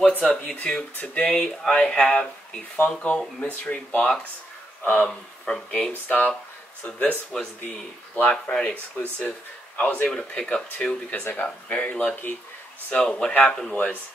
What's up YouTube? Today I have the Funko Mystery Box um, from GameStop. So this was the Black Friday exclusive. I was able to pick up two because I got very lucky. So what happened was,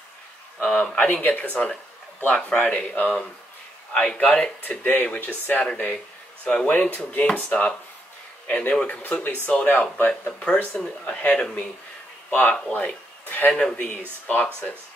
um, I didn't get this on Black Friday. Um, I got it today, which is Saturday. So I went into GameStop and they were completely sold out. But the person ahead of me bought like 10 of these boxes.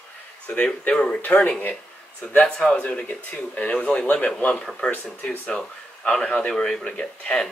So they, they were returning it. So that's how I was able to get two. And it was only limit one per person too. So I don't know how they were able to get 10.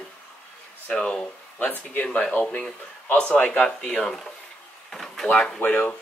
So let's begin by opening. Also, I got the um, Black Widow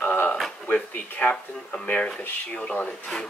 uh, with the Captain America shield on it too.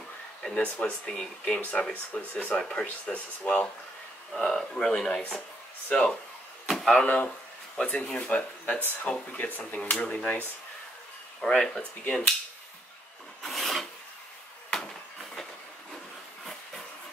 And this was the GameStop exclusive, so I purchased this as well. Uh, really nice. So, I don't know what's in here, but let's hope we get something really nice. Alright, let's begin.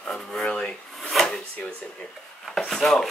I'm really excited to see what's in here. So,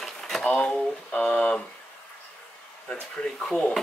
oh, um, that's pretty cool.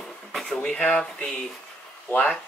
So we have the Black,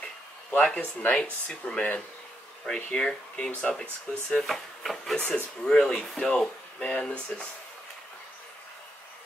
Blackest Night Superman right here, GameStop exclusive. This is really dope, man. This is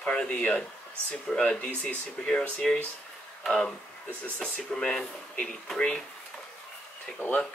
part of the uh, super uh, DC superhero series. Um, this is the Superman 83. Take a look.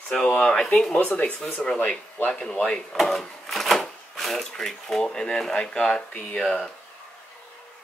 So uh, I think most of the exclusive are like black and white. Um, that's pretty cool. And then I got the uh,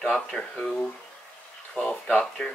Doctor Who 12 Doctor,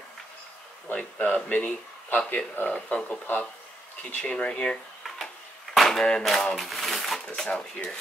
like the mini pocket uh, Funko Pop keychain right here. And then um, put this out here.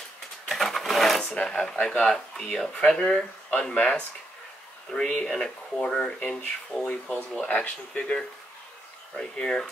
What else did I have? I got the uh, Predator Unmasked three and a quarter inch fully posable action figure right here.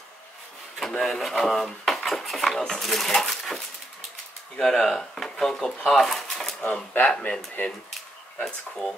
And then, um, what else is in here? You got a Funko Pop um, Batman pin. That's cool.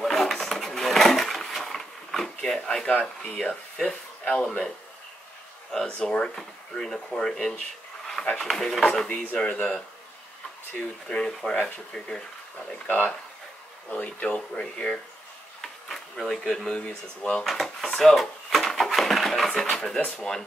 What else? And then you get, I got the uh, Fifth Element uh, Zorg three and a quarter inch action figure. So these are the two three and a quarter action figure that I got. Really dope right here. Really good movies as well. So, that's it for this one.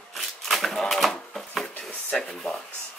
Um, to the second box.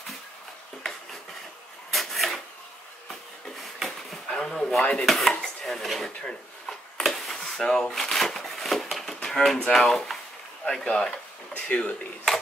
I don't know why they purchased 10 and then return it. So, turns out I got two of these.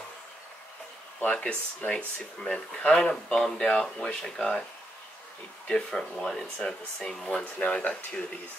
Blackest Night Superman. Kind of bummed out. Wish I got a different one instead of the same one. So now I got two of these.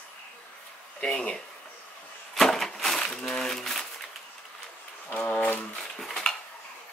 Dang it. And then, um,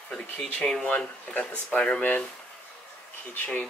for the keychain one, I got the Spider-Man keychain.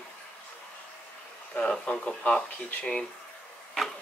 The Funko Pop keychain.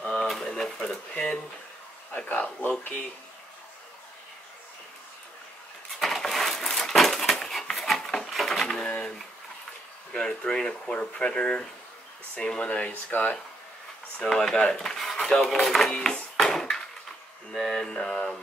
Um, and then for the pin, I got Loki. And then I got a three and a quarter Predator, the same one I just got. So I got a double these, and then um,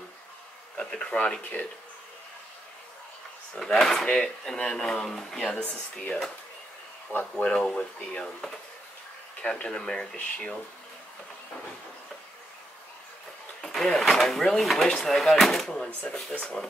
got the Karate Kid. So that's it. And then um, yeah, this is the uh, Black Widow with the um, Captain America shield. Yeah, I really wish that I got a different one instead of this one.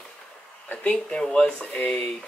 I think there was a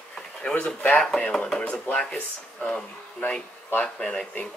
there was a Batman one. Blackest um, Night Blackman, I think.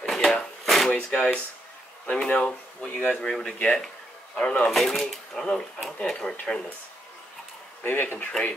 But yeah. Anyways, guys, let me know what you guys were able to get. I don't know. Maybe I don't know. I don't think I can return this. Maybe I can trade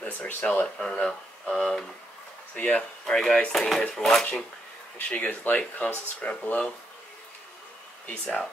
this or sell it. I don't know. Um, so yeah. All right, guys. Thank you guys for watching. Make sure you guys like, comment, subscribe below. Peace out.